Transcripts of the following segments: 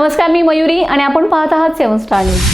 नमस्कार मी मयुरी आणि आपण पाहत आहात सेवन स्टार न्यूज.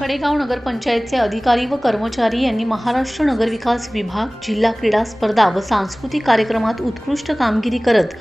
कडेगाव नगरपंचायतचे अधिकारी व कर्मचारी यांनी महाराष्ट्र नगर विकास विभाग जिल्हा क्रीडा स्पर्धा व सांस्कृतिक कार्यक्रमात उत्कृष्ट कामगिरी करत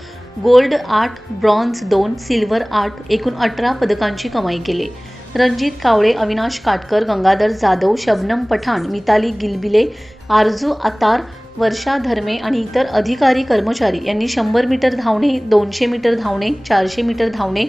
गोल्ड आठ ब्रॉन्झ दोन सिल्वर आठ एकूण अठरा पदकांची कमाई केली. रणजित कावळे अविनाश काटकर गंगाधर जाधव शबनम पठाण मिताली गिलबिले आरजू आतार वर्षा धर्मे आणि इतर अधिकारी कर्मचारी यांनी शंभर मीटर धावणे दोनशे मीटर धावणे चारशे मीटर धावणे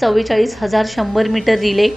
चव्वेचाळीस हजार शंभर मीटर रिले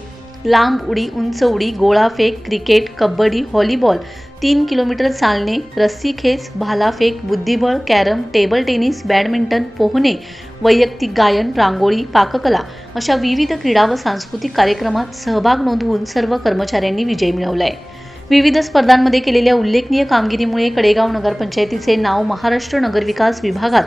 लांब उडी उंच उडी गोळाफेक क्रिकेट कबड्डी व्हॉलीबॉल तीन किलोमीटर चालणे रस्सी खेच भालाफेक बुद्धिबळ कॅरम टेबल टेनिस बॅडमिंटन पोहणे वैयक्तिक गायन रांगोळी पाककला अशा विविध क्रीडा व सांस्कृतिक कार्यक्रमात सहभाग नोंदवून सर्व कर्मचाऱ्यांनी विजय मिळवला आहे विविध स्पर्धांमध्ये केलेल्या उल्लेखनीय कामगिरीमुळे कडेगाव नगरपंचायतीचे नाव महाराष्ट्र नगरविकास विभागात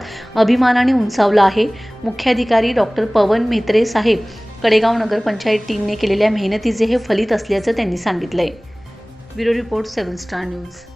अभिमानाने उंचावलं आहे. मुख्याधिकारी डॉक्टर पवन म्हेत्रे साहेब कडेगाव नगरपंचायत टीमने केलेल्या मेहनतीचे हे फलित असल्याचं त्यांनी सांगितलंय. Bureau report seven star news.